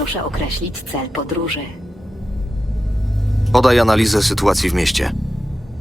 muszę określić cel podróży. Podaj analizę sytuacji w mieście.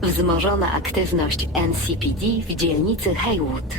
Wzmożona aktywność NCPD w dzielnicy Haywood.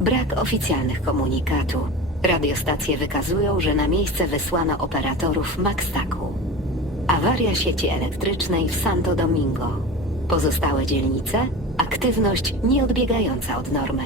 Brak oficjalnych komunikatu. Radiostacje wykazują, że na miejsce wysłano operatorów Maxtaku. Awaria sieci elektrycznej w Santo Domingo. Pozostałe dzielnice? Aktywność nieodbiegająca od normy.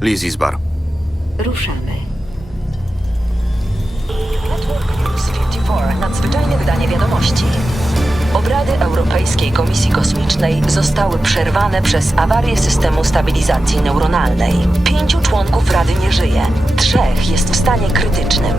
Lizzie Bar. Ruszamy. News 54, nadzwyczajne wydanie wiadomości. Obrady Europejskiej Komisji Kosmicznej zostały przerwane przez awarię systemu stabilizacji neuronalnej. Pięciu członków Rady nie żyje, trzech jest w stanie krytycznym.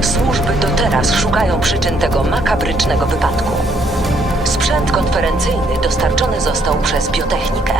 Służby do teraz szukają przyczyn tego makabrycznego wypadku. Sprzęt konferencyjny dostarczony został przez biotechnikę.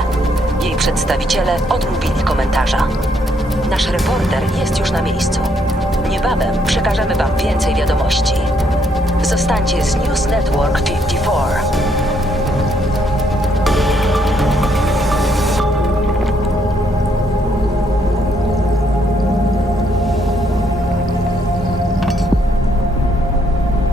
Jej przedstawiciele odmówili komentarza. Nasz reporter jest już na miejscu. Niebawem przekażemy Wam więcej wiadomości. Zostańcie z News Network 54.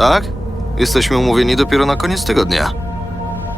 Tak? Jesteśmy umówieni dopiero na koniec tygodnia.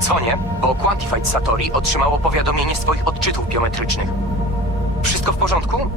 co nie? Bo Quantified Satori otrzymało powiadomienie z twoich odczytów biometrycznych. Wszystko w porządku?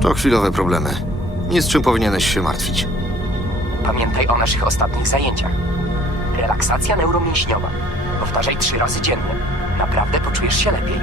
To chwilowe problemy. Nic czym powinieneś się martwić. Pamiętaj o naszych ostatnich zajęciach. Relaksacja neuromięśniowa. Powtarzaj trzy razy dziennie. Naprawdę poczujesz się lepiej.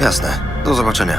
Jasne. Do zobaczenia.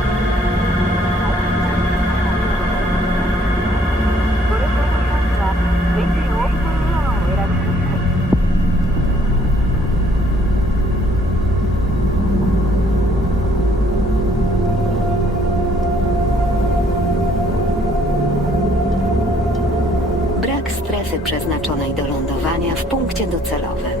Brak strefy przeznaczonej do lądowania w punkcie docelowym.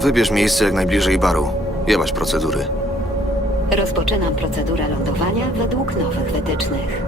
Wybierz miejsce jak najbliżej baru. Jebać procedury. Rozpoczynam procedurę lądowania według nowych wytycznych.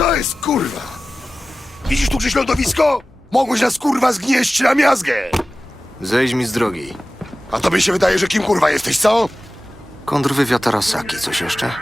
Co jest kurwa? Widzisz tu gdzieś lądowisko? Mogłeś nas kurwa zgnieść na miazgę. Zejdź mi z drogi. A tobie się wydaje, że kim kurwa jesteś, co? Kontrwywiad Arasaki. Coś jeszcze?